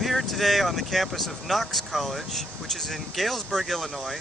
here today on the campus of Knox College, which is in Galesburg, Illinois.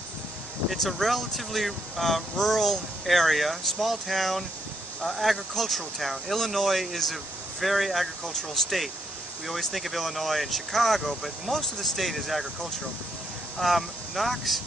It's a relatively uh, rural area, small town, uh, agricultural town. Illinois is a very agricultural state. We always think of Illinois and Chicago, but most of the state is agricultural. Um, Knox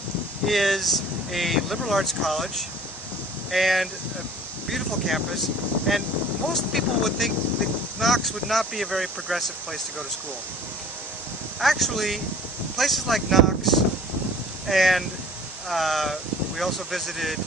is a liberal arts college and a beautiful campus, and most people would think that Knox would not be a very progressive place to go to school. Actually, places like Knox, and uh, we also visited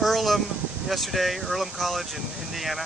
Earlham yesterday, Earlham College in Indiana.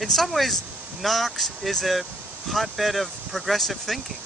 In some ways, Knox is a hotbed of progressive thinking.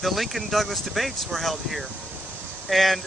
The Lincoln-Douglas debates were held here. And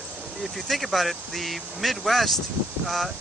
if you think about it, the Midwest uh,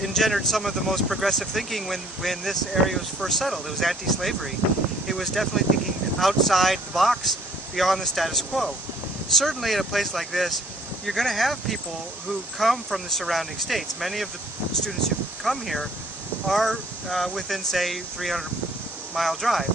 engendered some of the most progressive thinking when, when this area was first settled. It was anti-slavery. It was definitely thinking outside the box, beyond the status quo. Certainly in a place like this, you're going to have people who come from the surrounding states. Many of the students who come here are uh, within, say, 300 mile drive.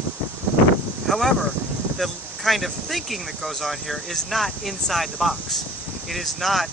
However, the kind of thinking that goes on here is not inside the box. It is not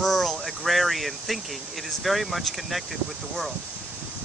rural agrarian thinking. It is very much connected with the world.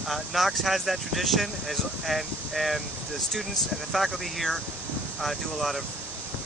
Uh, Knox has that tradition as, and, and the students and the faculty here uh, do a lot of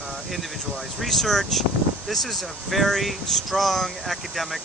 uh, individualized research. This is a very strong academic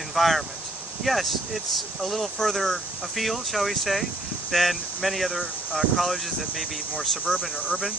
environment. Yes, it's a little further afield, shall we say, than many other uh, colleges that may be more suburban or urban,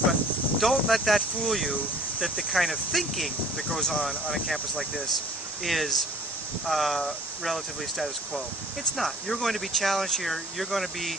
but don't let that fool you that the kind of thinking that goes on on a campus like this is uh, relatively status quo. It's not. You're going to be challenged here. You're going to be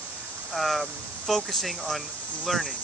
um, focusing on learning.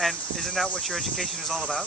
And isn't that what your education is all about?